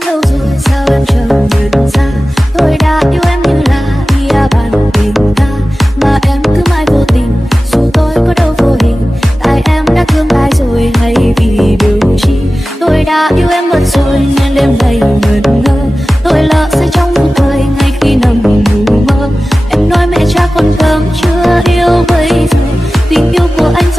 都做个小笨虫。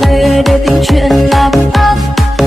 về để tình chuyện làm ác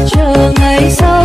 chờ ngày sau